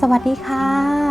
สวัสดีค่ะ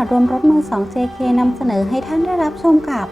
รวมรถมือ 2 JK นำเสนอให้ท่านได้รับชมกับ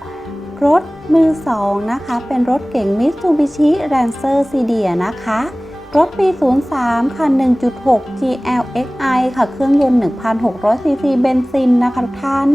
รถมือ 2 นะคะ เป็นรถเก๋ง Mitsubishi Lancer c d i a นะคะ รถปี 03คัน1.6 GLXI ค่ะ เครื่องยนต์ 1,600 ซีซีเบนซินนะคะทุกท่าน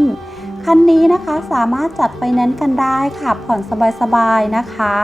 คันนี้นะคะสามารถจัดไฟแนนซ์กันได้ค่ะ ผ่อนสบายๆนะคะ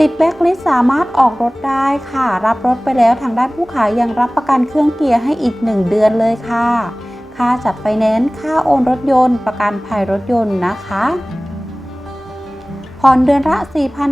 ติดแบ็คลิสสามารถออกรถได้ค่ะ รับรถไปแล้วทางด้านผู้ขายยังรับประกันเครื่องเกียร์ให้อีก 1 เดือนเลยค่ะ ค่าจัดไฟแนนซ์ค่าโอนรถยนต์ ประกันภัยรถยนต์นะคะผ่อนเดือนละ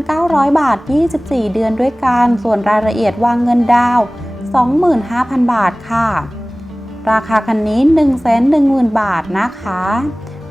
4,900 บาท 24 เดือนด้วยกัน ส่วนรายละเอียดวางเงินดาวน์25,000 บาทค่ะ ราคาคันนี้ 110,000 บาทนะคะ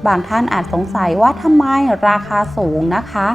บางท่านอาจสงสัยว่าทำไมราคาสูงนะคะ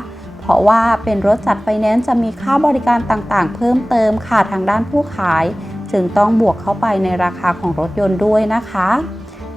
ราะว่าเป็นรถจัดไฟแนนซ์จะมีค่าบริการต่างๆ เพิ่มเติมค่ะทางด้านผู้ขาย จึงต้องบวกเข้าไปในราคาของรถยนต์ด้วยนะคะ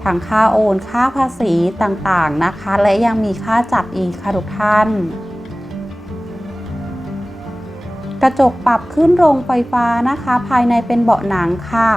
ทั้งค่าโอนค่าภาษีต่างๆนะคะ และยังมีค่าจับอีกค่ะทุกท่านกระจกปรับขึ้นโรงไฟฟ้านะคะ ภายในเป็นเบาะหนังค่ะ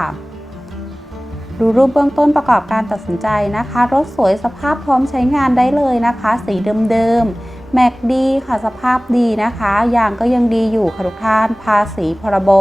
ดูรูปเบื้องต้นประกอบการตัดสินใจนะคะ รถสวยสภาพพร้อมใช้งานได้เลยนะคะ สีเดิมๆ แม็กดีค่ะสภาพดีนะคะยางก็ยังดีอยู่ค่ะทุกท่านภาษีพรบ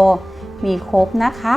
มีครบนะคะ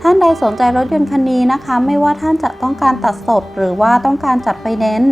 ท่านใดสนใจรถยนต์คันนี้นะคะ ไม่ว่าท่านจะต้องการตัดสดหรือว่าต้องการจัดไฟแนน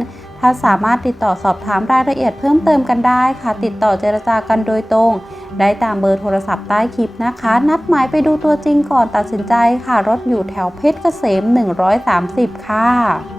ท่านสามารถติดต่อสอบถามรายละเอียดเพิ่มเติมกันได้ค่ะ ติดต่อเจรจากันโดยตรง ได้ตามเบอร์โทรศัพท์ใต้คลิปนะคะ นัดหมายไปดูตัวจริงก่อนตัดสินใจค่ะ รถอยู่แถวเพชรเกษม 130 ค่ะ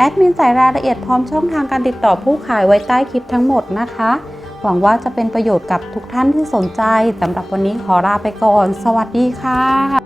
แอดมินใส่รายละเอียดพร้อมช่องทางการติดต่อผู้ขายไว้ใต้คลิปทั้งหมดนะคะ หวังว่าจะเป็นประโยชน์กับทุกท่านที่สนใจสำหรับวันนี้ขอลาไปก่อน สวัสดีค่ะ